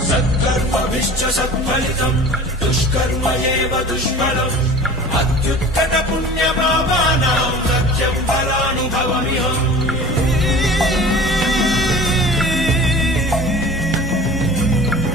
సత్కర్మభిశ్చ సత్ఫలితం దుష్కర్మ ఏవ దుష్ఫలం. అత్యుత్కట పుణ్యపాపానాం సత్యం ఫలానుభవమిహం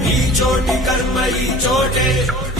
ఈ చోటి కర్మ ఈ చోటే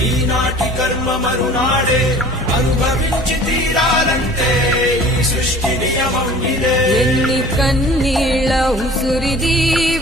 ఈనాటి కర్మ మరునాడే. అనుభవించి తీరాలంటే ఈ సృష్టి నియమం ఇదే. ఎన్ని కన్నీళ్ళ ఉసురిది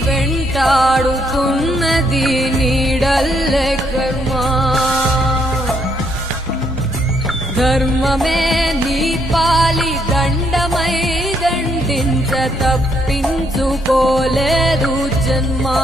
వెంటాడుతుంది వెంటాడుతున్నది నీడల్లే కర్మ. ధర్మమే నీ పాలి దండమై దండించ తప్పించుకోలేదు జన్మా.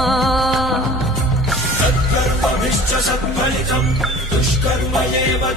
సత్కర్మభిశ్చ సత్ఫలితం దుష్కర్మ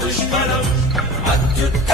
దుష్ఫలం అత్యుత్త